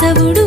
కేశవుడు